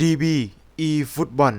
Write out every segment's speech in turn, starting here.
DB e ฟุตบอล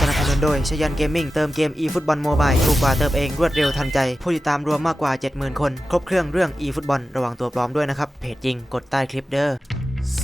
สนับสนุนโดยชยันเกมมิ่งเติมเกม e ฟุตบอลโมบายถูกกว่าเติมเองรวดเร็วทันใจ ผู้ติดตามรวมมากกว่า 70,000 คน ครบเครื่องเรื่อง e ฟุตบอลระวังตัวปลอมด้วยนะครับ เพจจริงกดใต้คลิปเด้อ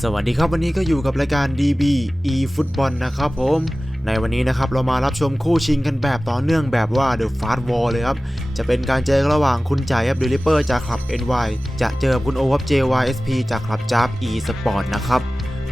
สวัสดีครับวันนี้ก็อยู่กับรายการ DB e ฟุตบอลนะครับผมในวันนี้นะครับเรามารับชมคู่ชิงกันแบบต่อเนื่องแบบว่า The Fast War เลยครับ จะเป็นการเจอกันระหว่างคุณจ่ายครับเดลิเปอร์จากคลับ NY จะเจอกับคุณโอครับ JYSP จากคลับจับ e Sport นะครับ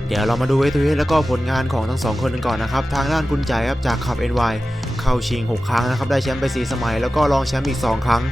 เดี๋ยวเรามาดูเอทูเอแล้วก็ผลงานของทั้งสองคนกันก่อนนะครับ ทางด้านคุณจ่ายครับจากคลับ NY เข้าชิง 6 ครั้งนะครับ ได้แชมป์ไป 4 สมัย แล้วก็รองแชมป์อีก 2 ครั้ง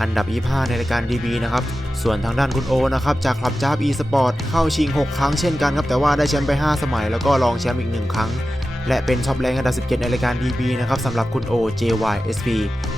อันดับ 25 ในรายการ DB นะครับ ส่วนทางด้านคุณโอนะครับจากคลับจ้าบ e Sport เข้าชิง 6 ครั้งเช่นกันครับ แต่ว่าได้แชมป์ไป 5 สมัย แล้วก็รองแชมป์อีก 1 ครั้ง และเป็นท็อปแรงอันดับ 17 ในรายการ DB นะครับสำหรับคุณโอ JYSP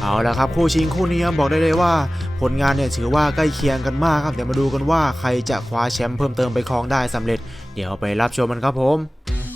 เอาละครับคู่ชิงคู่นี้บอกได้เลยว่า ผลงานเนี่ยถือว่าใกล้เคียงกันมากครับเดี๋ยวมาดูกันว่าใครจะคว้าแชมป์เพิ่มเติมไปครองได้สำเร็จ ดี๋ยวไปรับชมกันครับผม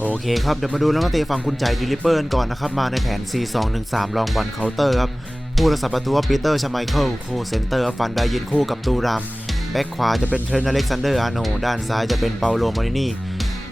โอเคครับเดี๋ยวมาดูแล้วนักเตะฝั่งคุณใจดิลิเปอร์ก่อนนะครับ มาในแผน 4-2-1-3 ลองบอลเคาน์เตอร์ครับผู้รักษาประตูว่าปีเตอร์ชาไมเคิลโคเซนเตอร์ฟันได้ยืนคู่กับตูรามแบ็คขวาจะเป็นเทรนต์อเล็กซานเดอร์อาโนด้านซ้ายจะเป็นเปาโลมารินี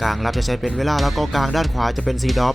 กลางรับจะใช้เป็นเวลาแล้วก็กลางด้านขวาจะเป็นซีดอฟ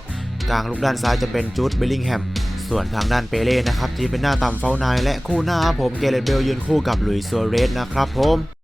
กลางลูกด้านซ้ายจะเป็นจูดเบลลิงแฮมส่วนทางด้านเปเล่นะครับที่เป็นหน้าต่ำเฝ้านายและคู่หน้าผมเกเรตเบลยืนคู่กับหลุยส์ซัวเรสนะครับผม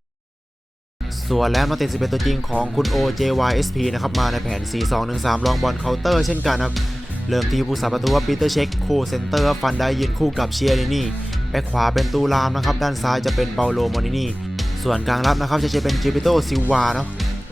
ส่วนแล้วมาติด11 ตัวจริงของคุณ OJYSP นะครับมาในแผน 4-2-1-3ลองบอลเคาน์เตอร์เช่นกันครับเริ่มที่ผู้สาประตูว่าปีเตอร์เช็คคู่เซนเตอร์ฟันได้ยืนคู่กับเชียรินี่แบ็คขวาเป็นตูรามนะครับด้านซ้ายจะเป็นเปาโลมอนินีส่วนกลางรับนะครับจะเป็นจิปิโตซิลวาเนาะ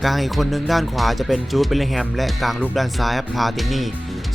กลางอีกคนนึงด้านขวาจะเป็นจูดเบลลิงแฮม และกลางลูกด้านซ้ายพลาตินี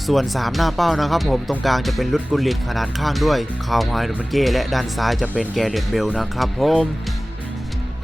ส่วน 3 หน้าเป้านะครับผมตรงกลางจะเป็นลุดกุลลิตขนาดข้างด้วยคาวไฮโรมันเก้และด้านซ้ายจะเป็นแกเรตเบลนะครับผม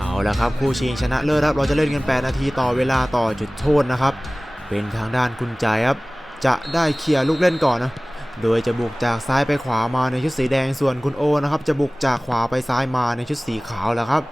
เอาละครับคู่ชิงชนะเลิศครับเราจะเล่นกัน8นาทีต่อเวลาต่อจุดโทษนะครับ เป็นทางด้านคุณใจครับ จะได้เคลียร์ลูกเล่นก่อนนะโดยจะบุกจากซ้ายไปขวามาในชุดสีแดงส่วนคุณโอนะครับ จะบุกจากขวาไปซ้ายมาในชุดสีขาวแล้วครับ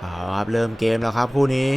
เอาครับเริ่มเกมแล้วครับคู่นี้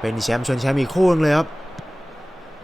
เป็นแชมป์ชนแชมป์อีกคู่นึงเลยครับ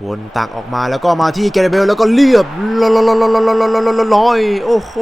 วนตักออกมาแล้วก็มาที่เกเรเบลแล้วก็เรียบลอยโอ้โห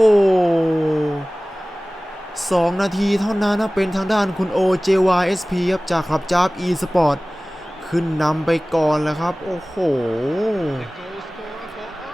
2 นาทีเท่านั้นนะเป็นทางด้านคุณ OJYSP ครับจากคลับจ้าบ e Sport ขึ้นนำไปก่อนแล้วครับ โอ้โห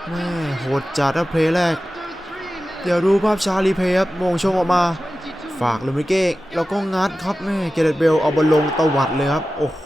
แม่โหดจัดนะเพลย์แรก เดี๋ยวดูภาพชาลีเพย์ครับมงชงออกมา ฝากลูมิเก้แล้วก็งัดครับแม่เกเรตเบลเอาบอลลงตวัดเลยครับ โอ้โห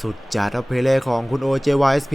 สุดจัดครับเพลย์แรกของคุณ OJYSP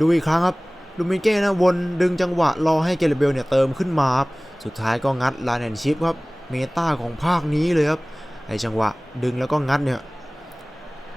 ดูอีกครั้งครับ ลูมิเก้นะวนดึงจังหวะรอให้เกเรเบลเนี่ยเติมขึ้นมาครับสุดท้ายก็งัดลานแอนชิปครับเมตาของภาคนี้เลยครับไอจังหวะดึงแล้วก็งัดเนี่ย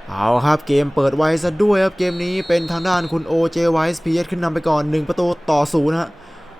เอาครับเกมเปิดไว้ซะด้วยครับเกมนี้เป็นทางด้านคุณ OJYSPS ขึ้นนำไปก่อน 1 ประตูต่อศูนย์ฮะ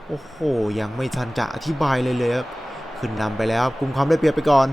โอ้โห ยังไม่ทันจะอธิบายเลยเลยครับขึ้นนำไปแล้วครับกุมความได้เปรียบไปก่อน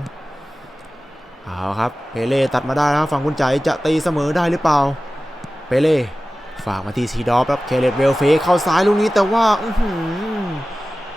เอาครับเปเล่ตัดมาได้ครับฝั่งคุณใจจะตีเสมอได้หรือเปล่าเปเล่ ฝากมาที่ซีดอฟครับเคเลตเวลเฟกเข้าซ้ายลูกนี้แต่ว่า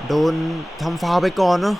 โดนทำฟาวไปก่อนเนาะ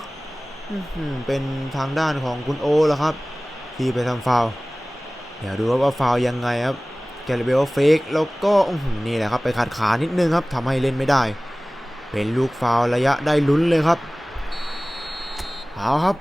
เป็นทางด้านของคุณโอแล้วครับ ที่ไปทำฟาวเดี๋ยวดูว่าฟาวยังไงครับแกลเบลเฟกแล้วก็นี่แหละครับไปขัดขานิดนึงครับทำให้เล่นไม่ได้ เป็นลูกฟาวระยะได้ลุ้นเลยครับเอาครับ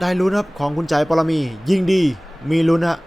ได้ลุ้นครับของคุณใจปรมี ยิงดีมีลุ้นฮะ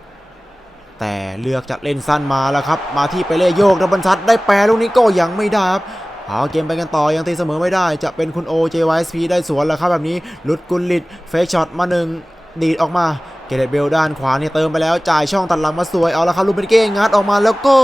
แต่เลือกจะเล่นสั้นมาแล้วครับ มาที่ไปเล่โยกดับบรรทัดได้แปรลูกนี้ก็ยังไม่ได้ครับเอาเกมไปกันต่อยังตีเสมอไม่ได้ จะเป็นคุณ OJYSP ได้สวนแล้วครับแบบนี้ลุดกุลลิตเฟกช็อตมาหนึ่งดีดออกมาเกเรตเบลด้านขวาเนี่ยเติมไปแล้วจ่ายช่องตัดหลังมาสวยเอาละครับลูกเป็นเก้งัดออกมาแล้วก็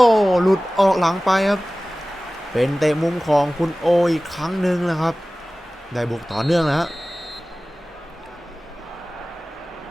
หลุดออกหลังไปครับ เป็นเตะมุมของคุณโออีกครั้งหนึ่งนะครับ ได้บุกต่อเนื่องแล้ว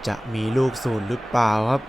จะมีลูกศูนย์หรือเปล่าครับ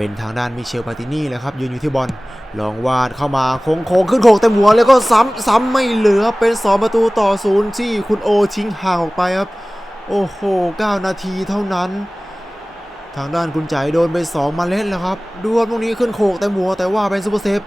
เป็นทางด้านมิเชลปาตินี่แหละครับยืนอยู่ที่บอลลองวาดเข้ามาโค้งโค้งขึ้นโค้งเต็มหัวแล้วก็ซ้ำซ้ำไม่เหลือเป็น 2 ประตูต่อศูนย์ที่คุณโอทิ้งห่างออกไปครับ โอ้โห 9 นาทีเท่านั้น ทางด้านคุณใจโดนไป 2 มาเล่นแล้วครับดวลพวกนี้ขึ้นโขกเต็มหัวแต่ว่าเป็นซูเปอร์เซฟ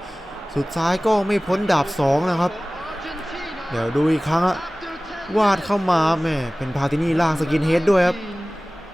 สุดท้ายก็ไม่พ้นดาบ 2 นะครับ เดี๋ยวดูอีกครั้งอะวาดเข้ามาแม่เป็นพาตินี่ล่างสกินเฮดด้วยครับ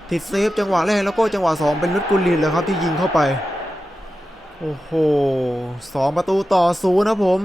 ติดเซฟจังหวะแรกแล้วก็จังหวะ 2 เป็นลุดกุลินเลยครับที่ยิงเข้าไป โอ้โหสองประตูต่อศูนย์นะผม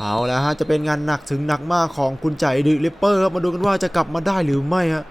เอาแล้วฮะจะเป็นงานหนักถึงหนักมากของคุณใจดึลิปเปอร์ครับมาดูกันว่าจะกลับมาได้หรือไม่ฮะ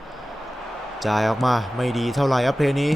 จ่ายออกมาไม่ดีเท่าไหร่ครับเพลนี้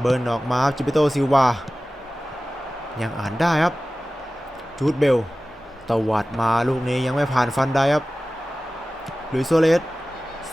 เบิร์นออกมาจิปิโตซิลวายังอ่านได้ครับจูดเบลตวัดมาลูกนี้ยังไม่ผ่านฟันได้ครับหลุยโซเลส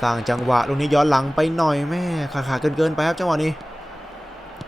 สร้างจังหวะลูกนี้ย้อนหลังไปหน่อยแม่ขาขาดเกินๆไปครับจังหวะนี้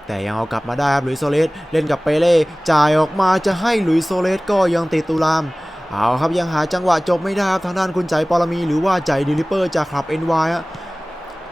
แต่ยังเอากลับมาได้ครับลุยโซเลสเล่นกับเปเล่จ่ายออกมาจะให้ลุยโซเลสก็ยังติดตุลามเอาครับยังหาจังหวะจบไม่ได้ครับทางด้านคุณใจปรมี หรือว่าใจดิลิเปอร์จากคลับ NY ฮะ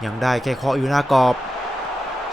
ยังได้แค่เคาะอยู่หน้ากรอบ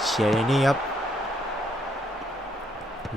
เชียร์นี่ครับ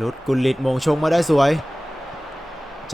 ลุดกุลลิตมงชงมาได้สวย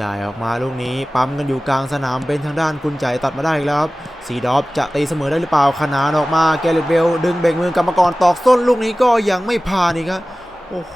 จ่ายออกมาลูกนี้ปั๊มกันอยู่กลางสนามเป็นทางด้านคุณใจตัดมาได้อีกแล้วครับสีดอฟจะตีเสมอได้หรือเปล่าขนานออกมาแกเรตเบลดึงเบรกมือกรรมกรตอกส้นลูกนี้ก็ยังไม่ผ่านอีกครับโอ้โห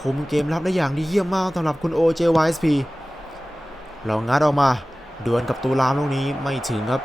คุมเกมรับได้อย่างดีเยี่ยมมากสำหรับคุณ OJYSP ลองงัดออกมาดวลกับตูรามลูกนี้ไม่ถึงครับ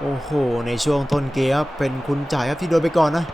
โอ้โห ในช่วงต้นเกมเป็นคุณจ่ายครับที่โดนไปก่อนนะ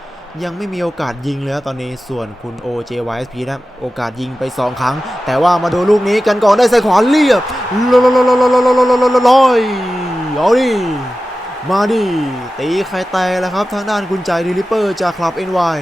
ยังไม่มีโอกาสยิงเลยตอนนี้ส่วนคุณ OJYSP นะโอกาสยิงไป 2 ครั้ง แต่ว่ามาดูลูกนี้กันก่อนได้ใส่ขวาเรียบลอยลอยเอาดิมาดิตีใครแตกแล้วครับ ทางด้านคุณใจดิลิเปอร์จากคลับ NY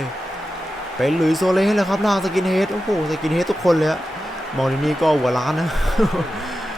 เป็นหลุยโซเล่แล้วครับล่างสกินเฮดโอ้โหสกินเฮดทุกคนเลยมอรินี่ก็หัวล้านนะ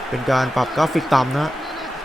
เป็นการปรับกราฟิกต่ำนะ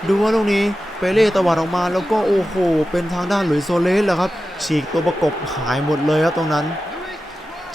ดูว่าลูกนี้เปเร่ตวัดออกมาแล้วก็โอ้โห เป็นทางด้านหลุยโซเลสแหละครับ ฉีกตัวประกบหายหมดเลยครับตรงนั้น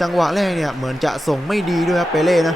จังหวะแรกเนี่ยเหมือนจะส่งไม่ดีด้วยครับเปเล่นะ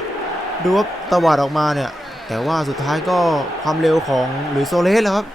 ดูว่าตวัดออกมาเนี่ย แต่ว่าสุดท้ายก็ความเร็วของหลุยโซเลสแหละครับ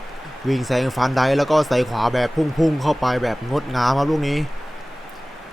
วิ่งแซงฟันไดแล้วก็ใส่ขวาแบบพุ่งๆเข้าไปแบบงดงามครับลูกนี้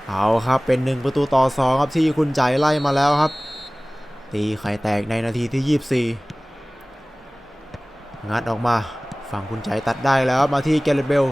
เอาครับเป็นหนึ่งประตูต่อสองครับที่คุณใจไล่มาแล้วครับ ตีไข่แตกในนาทีที่ 24 งัดออกมาฝั่งคุณใจตัดได้แล้วมาที่แกเรเบล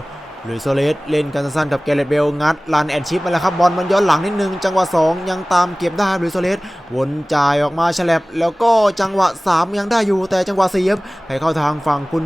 หรือโซเลสเล่นกันสั้นกับแกเรตเบลงัดลันแอนชิปมาแล้วครับบอลมันย้อนหลังนิดนึงจังหวะ 2 ยังตามเก็บได้หรือโซเลสวนจ่ายออกมาฉลับแล้วก็จังหวะ 3 ยังได้อยู่แต่จังหวะ4ครับให้เข้าทางฝั่งคุณ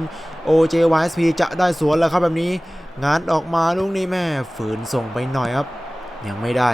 OJYSP จะได้สวนแล้วครับแบบนี้งัดออกมาลูกนี้แม่ฝืนส่งไปหน่อยครับ ยังไม่ได้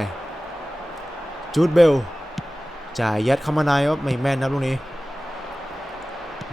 จูดเบลจ่ายยัดเข้ามาในครับไม่แม่นนะลูกนี้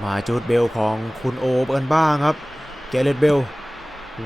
มาจูดเบลของคุณโอกันบ้างครับเกเรตเบล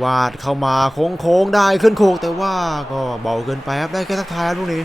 วาดเข้ามาโค้งโค้งๆได้ขึ้นโคกแต่ว่าก็เบาเกินไปครับได้แค่ทักทายครับลูกนี้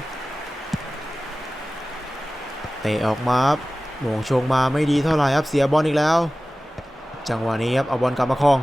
เตะออกมาครับหม่งชงมาไม่ดีเท่าไหร่ครับเสียบอลอีกแล้ว จังหวะนี้ครับเอาบอลกลับมาครอง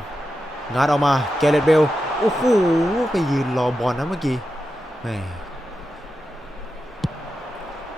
งัดออกมาเกเรตเบลโอ้โหไปยืนรอบอลนะเมื่อกี้แหม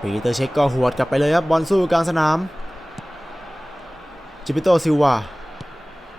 ปีเตอร์เช็คก็หวดกลับไปเลยครับบอลสู้กลางสนามจิปิโตซิลวา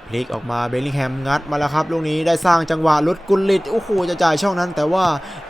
พลิกออกมาเบลลิงแฮมงัดมาแล้วครับลูกนี้ได้สร้างจังหวะลุดกุลลิตโอ้โหจะจ่ายช่องนั้น แต่ว่า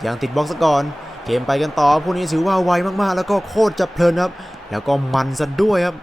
ยังติดบล็อกซะก่อนเกมไปกันต่อผู้นี้ถือว่าไวมากๆ แล้วก็โคตรจะเพลินครับ แล้วก็มันซะด้วยครับ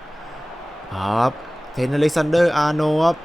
เอาครับเทนอเล็กซานเดอร์อาร์โนครับ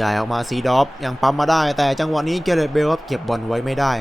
จ่ายออกมาซีดอฟยังปั๊มมาได้ แต่จังหวะนี้เกเรตเบลครับเก็บบอลไว้ไม่ได้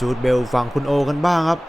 จูดเบลฝั่งคุณโอกันบ้างครับ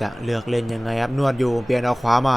จะเลือกเล่นยังไงครับนวดอยู่เปลี่ยนเอาขวามา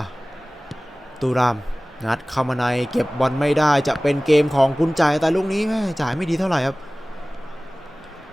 ตูราม งัดเข้ามาในเก็บบอลไม่ได้จะเป็นเกมของคุณจ่ายแต่ลูกนี้แม่จ่ายไม่ดีเท่าไหร่ครับ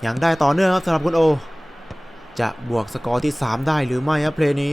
ยังได้ต่อเนื่องครับสำหรับคุณโอ จะบวกสกอร์ที่ 3 ได้หรือไม่ครับเพลย์นี้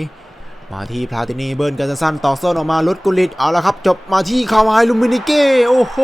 มาที่พลาตินีเบิร์นกันสั้นต่อโซนออกมาลดกุลิตเอาละครับ จบมาที่คาวายลูมินิเก้โอ้โห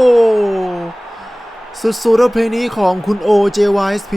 สุดๆแล้วเพลย์นี้ของคุณโอ JYSP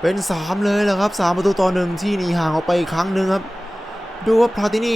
เป็น 3 เลยแหละครับ 3 ประตูต่อหนึ่งที่หนีห่างออกไปอีกครั้งหนึ่งครับ ดูว่าพลาตินี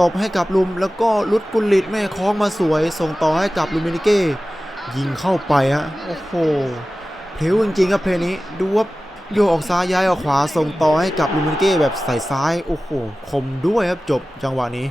ตบให้กับลุมแล้วก็ลุดกุลิตแม่คล้องมาสวย ส่งต่อให้กับลูมินิเก้ยิงเข้าไปฮะโอ้โหเพลวจริงๆครับเพลงนี้ดูว่าโยออกซ้ายย้ายออกขวาส่งต่อให้กับลูมินิเก้แบบใส่ซ้ายโอ้โหคมด้วยครับจบจังหวะนี้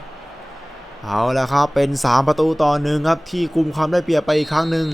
เอาละครับเป็น 3 ประตูต่อหนึ่งครับที่กลุ่มความได้เปรียบไปอีกครั้งหนึ่ง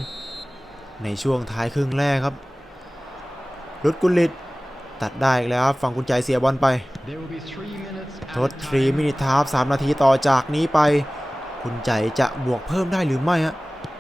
ในช่วงท้ายครึ่งแรกครับลุดกุลิต ตัดได้อีกแล้วครับฝั่งคุณใจเสียบอลไปทดทรีมินิทาร์ฟสามนาทีต่อจากนี้ไป คุณใจจะบวกเพิ่มได้หรือไม่ฮะ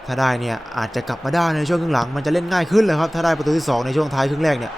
ถ้าได้เนี่ยอาจจะกลับมาได้ในช่วงครึ่งหลังมันจะเล่นง่ายขึ้นเลยครับถ้าได้ประตูที่ 2 ในช่วงท้ายครึ่งแรกเนี่ย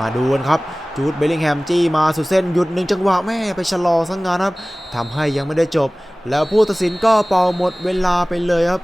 มาดูกันครับจูดเบลลิงแฮมจี้มาสุดเส้นหยุดหนึ่งจังหวะแม่ไปชะลอสังงานครับทำให้ยังไม่ได้จบ แล้วผู้ตัดสินก็เป่าหมดเวลาไปเลยครับ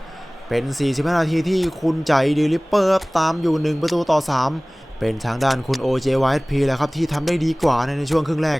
เป็น 45 นาทีที่คุณใจดีลิปเปอร์ตามอยู่ 1 ประตูต่อ 3 เป็นทางด้านคุณ OJYSP แหละครับที่ทำได้ดีกว่าในช่วงครึ่งแรก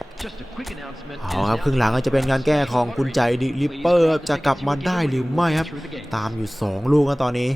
เอาครับครึ่งหลังก็จะเป็นการแก้ของคุณใจดิลิปเปอร์ครับจะกลับมาได้หรือไม่ครับ ตามอยู่ 2 ลูกนะตอนนี้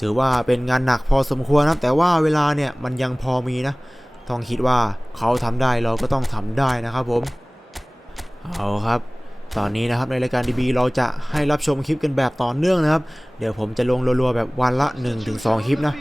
ถือว่าเป็นงานหนักพอสมควรครับแต่ว่าเวลาเนี่ยมันยังพอมีนะต้องคิดว่าเขาทำได้เราก็ต้องทำได้นะครับผมเอาครับตอนนี้นะครับในรายการดีบีเราจะให้รับชมคลิปกันแบบต่อเนื่องนะครับ เดี๋ยวผมจะลงรัวๆแบบวันละ 1-2 คลิปนะ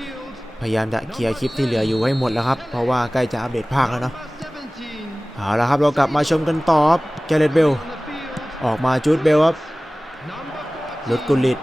พยายามจะเคลียร์คลิปที่เหลืออยู่ให้หมดแล้วครับ เพราะว่าใกล้จะอัปเดตภาคแล้วเนาะเอาละครับเรากลับมาชมกันต่อครับแกเรตเบลออกมาจูดเบลครับลุดกุลิต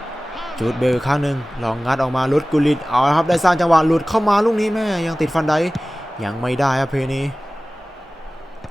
จูดเบลอีกครั้งหนึ่งลองงัดออกมาลุดกุลิตเอาละครับได้สร้างจังหวะหลุดเข้ามาลูกนี้แม่ยังติดฟันไดยังไม่ได้ครับเพลนี้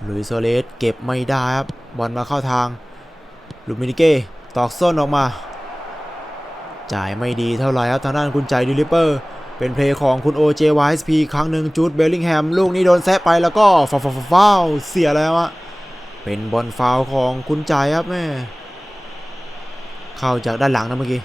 ลุยโซเลสเก็บไม่ได้ครับบอลมาเข้าทางลูมินิเก้ตอกส้นออกมา จ่ายไม่ดีเท่าไหร่ครับทางด้านคุณใจดิลิเปอร์ เป็นเพลย์ของคุณ OJ YSP ครั้งหนึ่งจูดเบลลิงแฮม ลูกนี้โดนแซะไปแล้วก็ฟาวฟาวฟาวเสียแล้วอะเป็นบอลฟาวของคุณใจครับแม่ เข้าจากด้านหลังนะเมื่อกี้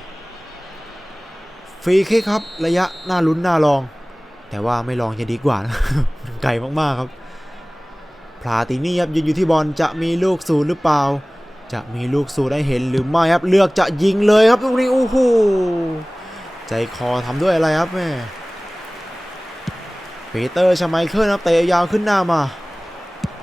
ฟรีคิกครับ ระยะหน้าลุ้นหน้าลอง แต่ว่าไม่ลองจะดีกว่านะมันไกลมากๆครับพลาตินี่ครับยืนอยู่ที่บอลจะมีลูกสูนหรือเปล่า จะมีลูกสูนได้เห็นหรือไม่ครับเลือกจะยิงเลยครับลูกนี้โอ้โห ใจคอทำด้วยอะไรครับแม่ปีเตอร์ชาไมเคิลครับเตะยาวขึ้นหน้ามา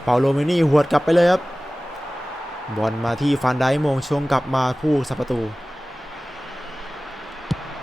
เปาโลเมนี่หวดกลับไปเลยครับ บอลมาที่ฟันไดมงช่วงกลับมาผู้สับประตู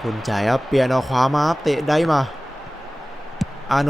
คุณใจครับเปลี่ยนออกขวามาเตะได้มาอาโน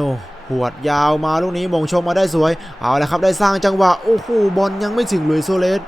หวดยาวมาลูกนี้มงชงมาได้สวย เอาละครับได้สร้างจังหวะ โอ้โหบอลยังไม่ถึงลุยโซเลส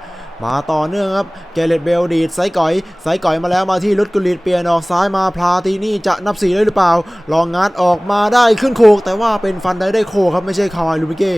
มาต่อเนื่องครับเกเรตเบลดีดไซก่อยไซก่อยมาแล้วมาที่ลุดกุลิตเปลี่ยนออกซ้ายมาพลาตีนี่จะนับสีได้หรือเปล่า ลองงัดออกมาได้ขึ้นโคก แต่ว่าเป็นฟันได้ได้โคครับไม่ใช่คาวายลูมิเก้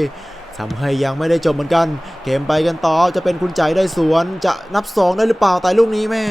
ทำให้ยังไม่ได้จบเหมือนกัน เกมไปกันต่อจะเป็นคุณใจได้สวน จะนับสองได้หรือเปล่าแต่ลูกนี้แม่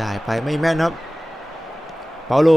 จ่ายไปไม่แม่นครับ เปาโล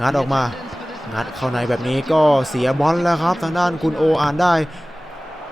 งัดออกมา งัดเข้าในแบบนี้ก็เสียบอลแล้วครับ ทางด้านคุณโออ่านได้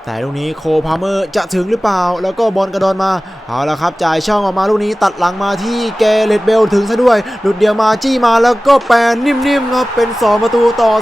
แต่ลูกนี้โคพาเมอร์จะถึงหรือเปล่า แล้วก็บอลกระดอนมา เอาละครับ จ่ายช่องออกมาลูกนี้ตัดหลังมาที่เกเรตเบลถึงซะด้วย หลุดเดียวมาจี้มาแล้วก็แปรนิ่มๆครับ เป็น 2 ประตูต่อ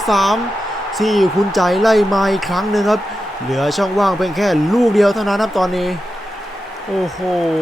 3 ที่คุณใจไล่มาอีกครั้งหนึ่งครับ เหลือช่องว่างเพียงแค่ลูกเดียวเท่านั้นครับตอนนี้ โอ้โห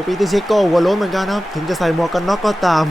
ปีเตอร์เชคก็หัวล้นเหมือนกันครับ ถึงจะใส่หมวกกันน็อกก็ตาม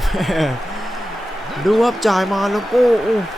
ดูครับจ่ายมาแล้วก็โอ้โห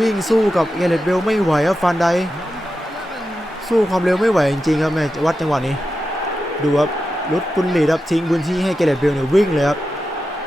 วิ่งสู้กับเกเรตเบลไม่ไหวครับฟันได สู้ความเร็วไม่ไหวจริงๆครับแม่วัดจังหวะนี้ ดูครับรุดกุนหลีครับทิ้งพื้นที่ให้เกเรตเบลเนี่ยวิ่งเลยครับ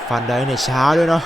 ฟันได้เนี่ยช้าด้วยเนาะ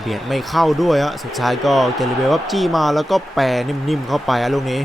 เบียดไม่เข้าด้วยฮะสุดท้ายก็เกเรตเบลครับจี้มาแล้วก็แปรนิ่มๆเข้าไปอะลูกนี้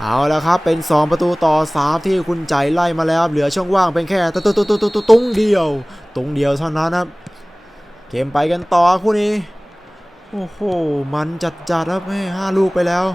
เอาแล้วครับ เป็น 2 ประตูต่อ3ที่คุณใจไล่มาแล้ว เหลือช่องว่างเป็นแค่ตุ้ตุ้ตุ้ตุ้ตุ้ตุ้งเดียวตรงเดียวเท่านั้นครับเกมไปกันต่อคู่นี้ โอ้โห มันจัดจัดๆครับแม่ห้าลูกไปแล้ว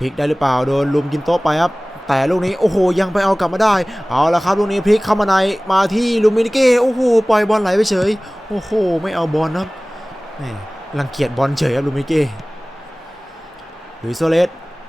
พลิกได้หรือเปล่าโดนลุมกินโต๊ะไปครับแต่ลูกนี้โอ้โหยังไปเอากลับมาได้ เอาละครับลูกนี้พลิกเข้ามาในมาที่ลูมินิเก้โอ้โหปล่อยบอลไหลไปเฉยโอ้โหไม่เอาบอลครับแหมรังเกียจบอลเฉยครับลูมินิเก้ลุยโซเลส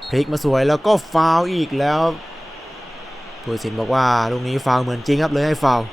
พลิกมาสวยแล้วก็ฟาวล์อีกแล้วผู้สินบอกว่าลูกนี้ฟาวล์เหมือนจริงครับเลยให้ฟาวล์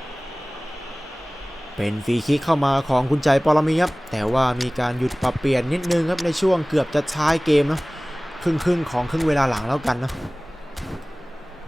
เป็นฟรีคิกเข้ามาของคุณใจปรมีครับแต่ว่ามีการหยุดปรับเปลี่ยนนิดนึงครับในช่วงเกือบจะท้ายเกมนะ ครึ่งครึ่งของครึ่งเวลาหลังแล้วกันนะ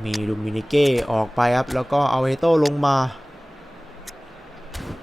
มีลูมินิเก้ออกไปครับ แล้วก็เอาเอโต้ลงมา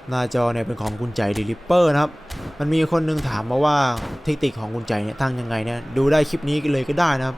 หน้าจอเนี่ยเป็นของคุณใจดิลิปเปอร์นะครับ มันมีคนหนึงถามมาว่าเทคนิคของคุณใจเนี่ยตั้งยังไงเนี่ยดูได้คลิปนี้เลยก็ได้นะครับ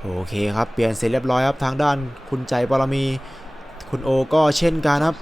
โอเคครับ เปลี่ยนเสร็จเรียบร้อยครับ ทางด้านคุณใจปรมี คุณโอก็เช่นกันครับ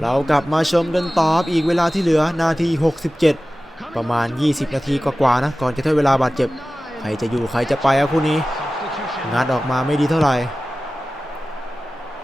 เรากลับมาชมกันต่ออีกเวลาที่เหลือนาที 67 ประมาณ 20 นาทีกว่าๆนะ ก่อนจะถึงเวลาบาดเจ็บ ใครจะอยู่ใครจะไปครับคู่นี้ งัดออกมาไม่ดีเท่าไหร่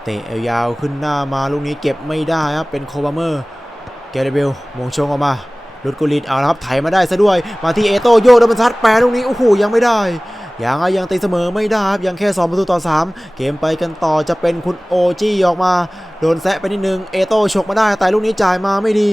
เตะยาวขึ้นหน้ามาลูกนี้เก็บไม่ได้ครับ เป็นโคบาเมอร์ แกเรเบลมงชงออกมาลุดกุลิตเอาละครับไถมาได้ซะด้วย มาที่เอโตโยดับซัดแปรลูกนี้ โอ้โห ยังไม่ได้ยังไงยังตีเสมอไม่ได้ครับ ยังแค่ 2 ประตูต่อ 3 เกมไปกันต่อจะเป็นคุณโอจีออกมา โดนแซะไปนิดนึง เอโตฉกมาได้แต่ลูกนี้จ่ายมาไม่ดี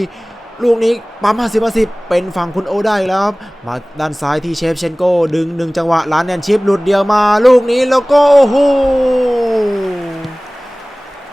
ลูกนี้ปั๊ม50 50เป็นฝั่งคุณโอได้แล้วครับ มาด้านซ้ายที่เชฟเชนโกดึงหนึ่งจังหวะล้านแนนชิปหลุดเดียวมา ลูกนี้แล้วก็โอ้โห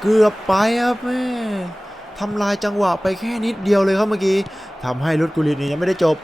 เกือบไปครับแม่ทำลายจังหวะไปแค่นิดเดียวเลยครับเมื่อกี้ทำให้รุดกุลิตนี่ยังไม่ได้จบ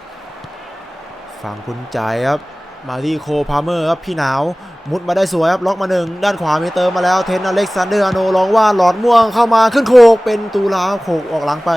ฝั่งคุณใจครับมาที่โคพาเมอร์ครับพี่หนาวมุดมาได้สวยครับล็อกมาหนึ่งด้านขวามีเติมมาแล้วเทนอเล็กซานเดอร์อโนลองว่าหลอดม่วงเข้ามาขึ้นโคกเป็นตูลาโคกออกหลังไป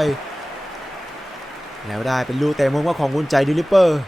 แล้วได้เป็นลูกเตะมุมว่าของกุญใจดิลิเปอร์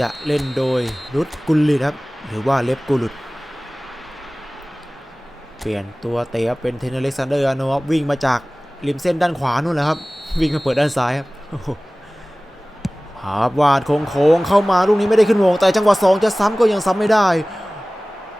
จะเล่นโดยรุดกุลลิครับ หรือว่าเล็บกุลุด เปลี่ยนตัวเตะเป็นเทนเนล็กซานเดอร์นอฟวิ่งมาจากริมเส้นด้านขวานู่นแหละครับ วิ่งมาเปิดด้านซ้ายครับหาบวาดโค้งๆเข้ามาลูกนี้ไม่ได้ขึ้นวง แต่จังหวะ 2 จะซ้ำก็ยังซ้ำไม่ได้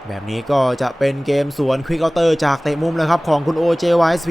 แบบนี้ก็จะเป็นเกมสวนควิกเอาเตอร์จากเตะมุมแล้วครับ ของคุณ OJYSP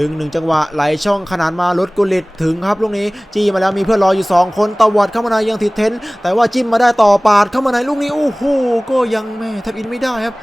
ดึงหนึ่งจังหวะไหลช่องขนานมาลดกุลิตถึงครับลูกนี้จี้มาแล้วมีเพื่อนรออยู่ 2 คนตวัดเข้ามาในยังติดเทน แต่ว่าจิ้มมาได้ต่อปาดเข้ามาในลูกนี้โอ้โหก็ยังแม่แทบอินไม่ได้ครับ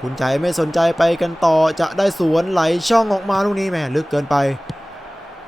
คุณใจไม่สนใจไปกันต่อจะได้สวนไหลช่องออกมาลูกนี้แม่ลึกเกินไป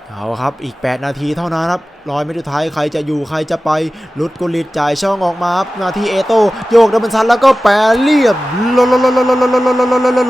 เอาครับอีก 8 นาทีเท่านั้นครับ ร้อยเมตรสุท้ายใครจะอยู่ใครจะไปลุดกุลิดจ่ายช่องออกมาอับนาทีเอโต้โยกดับเบิลซันแล้วก็แปรเรียบ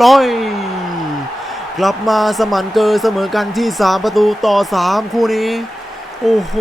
ร้อยกลับมาสมานเกอร์เสมอกันที่ 3 ประตูต่อ 3 คู่นี้ โอ้โห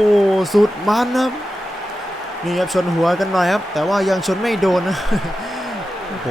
สุดมันครับนี่ครับชนหัวกันหน่อยครับ แต่ว่ายังชนไม่โดนนะโอ้โห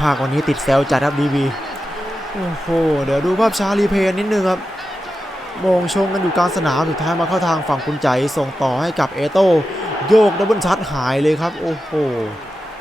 ภาควันนี้ติดเซลจัดครับดีบีโอ้โห เดี๋ยวดูภาพชารีเพย์นิดนึงครับ มงชงกันอยู่กลางสนามสุดท้ายมาเข้าทางฝั่งคุณใจส่งต่อให้กับเอโต้โยกดับเบิลชัดหายเลยครับ โอ้โห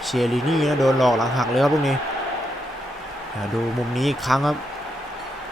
เชียรินี่นะโดนหลอกหลังหักเลยครับพวกนี้ดูมุมนี้อีกครั้งครับ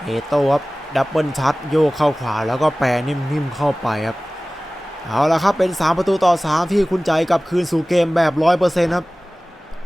เอโต้ครับดับเบิลชัดโยกเข้าขวาแล้วก็แปรนิ่มๆเข้าไปครับเอาละครับเป็น 3 ประตูต่อ 3 ที่คุณใจกลับคืนสู่เกมแบบ 100%ครับ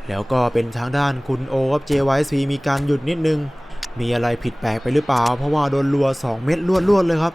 แล้วก็เป็นทางด้านคุณโอครับ JYC มีการหยุดนิดนึง มีอะไรผิดแปลกไปหรือเปล่า เพราะว่าโดนรัว 2 เม็ดรวดๆเลยครับ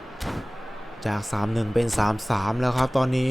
จาก 3-1 เป็น 3-3 แล้วครับ ตอนนี้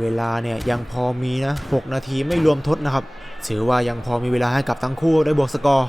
เวลาเนี่ยยังพอมีนะ 6 นาทีไม่รวมทดนะครับ ถือว่ายังพอมีเวลาให้กับทั้งคู่ได้บวกสกอร์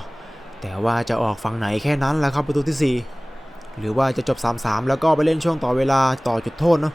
แต่ว่าจะออกฝั่งไหนแค่นั้นแหละครับประตูที่ 4 หรือว่าจะจบ 3-3 แล้วก็ไปเล่นช่วงต่อเวลาต่อจุดโทษเนาะ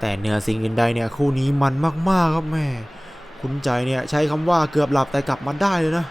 แต่เหนือสิ่งอื่นใดเนี่ยคู่นี้มันมากๆครับแม่ คุณใจเนี่ยใช้คำว่าเกือบหลับแต่กลับมาได้เลยนะ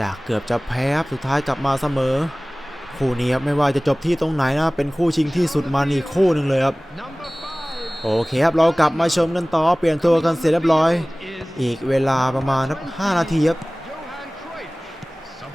จากเกือบจะแพ้สุดท้ายกลับมาเสมอ คู่นี้ครับไม่ว่าจะจบที่ตรงไหนนะ เป็นคู่ชิงที่สุดมันอีกคู่หนึ่งเลยครับ โอเคครับ เรากลับมาชมกันต่อเปลี่ยนตัวกันเสร็จเรียบร้อย อีกเวลาประมาณนับ5นาทีครับ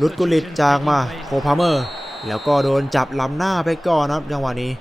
ลุดกุลิตจากมาโคพาเมอร์ แล้วก็โดนจับลำหน้าไปก่อนนะครับจังหวะนี้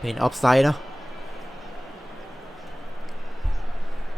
เป็นออฟไซด์เนาะ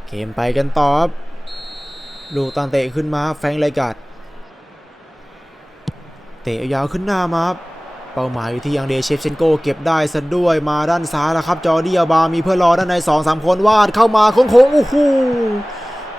เกมไปกันต่อลูกตังเตะขึ้นมาแฟงไรกัด ตะยาวขึ้นหน้ามาครับเป้าหมายอยู่ที่ยังเดเชฟเชนโกเก็บได้ซะด้วยมาด้านซ้ายแล้วครับ จอร์ดี้อาบามีเพื่อรอด้านใน2 3คนวาดเข้ามาโค้งๆโอ้โห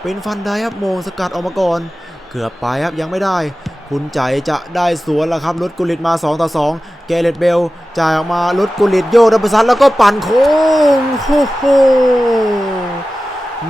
เป็นฟันได้ครับโมงสกัดออกมาก่อนเกือบไปครับยังไม่ได้ คุณใจจะได้สวนแล้วครับลดกุลิตมา 2 ต่อ 2 เกเรตเบลจ่ายออกมาลดกุลิตโยดับเบิลซัดแล้วก็ปั่นโค้งโอ้โห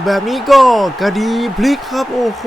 แบบนี้ก็กระดีพลิกครับโอ้โห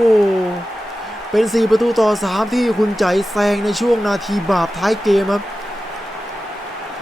เป็น 4 ประตูต่อ 3 ที่คุณใจแซงในช่วงนาทีบาปท้ายเกมครับ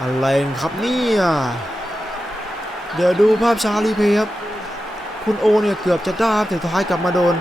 อะไรครับเนี่ยเดี๋ยวดูภาพชารีเพย์ครับ คุณโอเนี่ยเกือบจะได้แต่ท้ายกลับมาโดน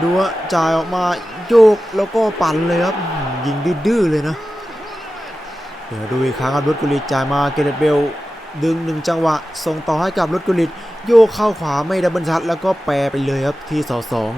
ดูว่าจ่ายออกมาโยกแล้วก็ปั่นเลยครับ ยิงดื้อเลยนะ เดี๋ยวดูอีกครั้งครับรถกุลิตจ่ายมาเกเรตเบลดึงหนึ่งจังหวะ ส่งต่อให้กับรถกุลิตโยกเข้าขวาไม่ดับเบิลชัดแล้วก็แปรไปเลยครับที่เสาสอง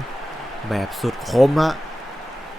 แบบสุดคมฮะ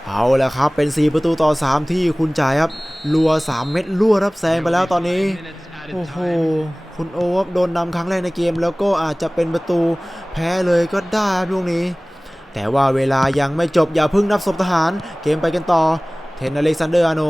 เอาแล้วครับ เป็น 4 ประตูต่อ 3 ที่คุณจ่ายครับรัว 3 เม็ดรัวรับแซงไปแล้วตอนนี้ โอ้โห คุณโอครับโดนนำครั้งแรกในเกม แล้วก็อาจจะเป็นประตูแพ้เลยก็ได้ครับลูกนี้ แต่ว่าเวลายังไม่จบอย่าพิ่งนับศพทหาร เกมไปกันต่อ เทนอเล็กซานเดอร์อาโน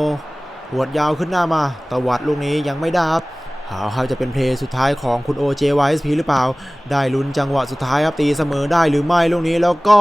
หวดยาวขึ้นหน้ามา ตวัดลูกนี้ยังไม่ได้ครับ เอาครับจะเป็นเพลย์สุดท้ายของคุณ OJYSP หรือเปล่า ได้ลุ้นจังหวะสุดท้ายครับตีเสมอได้หรือไม่ลูกนี้แล้วก็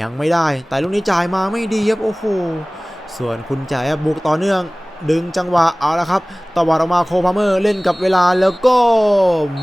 ยังไม่ได้ แต่ลูกนี้จ่ายมาไม่ดีครับโอ้โหส่วนคุณจ่ายครับบุกต่อเนื่องดึงจังหวะเอาละครับตวัดออกมาโคพาเมอร์เล่นกับเวลาแล้วก็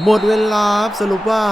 หมดเวลาครับสรุปว่า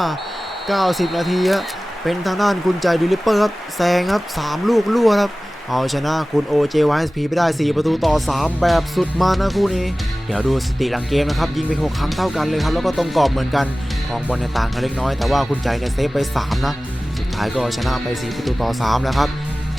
90 นาทีครับเป็นทางด้านคุณใจดิลิปเปอร์ครับแซงครับ 3 ลูกลั่วครับ เอาชนะคุณ OJYSP ไปได้ 4 ประตูต่อ 3 แบบสุดมันนะคู่นี้ เดี๋ยวดูสติหลังเกมนะครับยิงไป 6 ครั้งเท่ากันเลยครับ แล้วก็ตรงกรอบเหมือนกันของบอลในต่างกันเล็กน้อยแต่ว่าคุณใจเนี่ยเซฟไป 3 นะ สุดท้ายก็ชนะไป 4 ประตูต่อ 3 แล้วครับ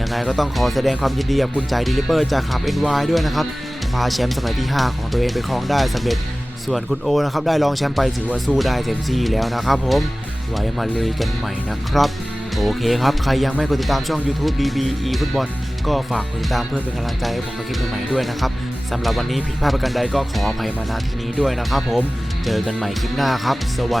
ยังไงก็ต้องขอแสดงความยินดีกับคุณใจดิลิเปอร์จากคลับ NY ด้วยนะครับคว้าแชมป์สมัยที่ 5 ของตัวเองไปครองได้สำเร็จ ส่วนคุณโอนะครับได้รองแชมป์ไปถือว่าสู้ได้เต็มที่แล้วนะครับผมไว้มาเลยกันใหม่นะครับโอเคครับ ใครยังไม่กดติดตามช่อง YouTube DBE ฟุตบอลก็ฝากกดติดตามเพื่อเป็นกำลังใจให้ผมกับคลิปใหม่ๆด้วยนะครับ สำหรับวันนี้ผิดพลาดประการใดก็ขออภัยมาณที่นี้ด้วยนะครับผม เจอกันใหม่คลิปหน้าครับ สวั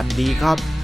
สดีครับ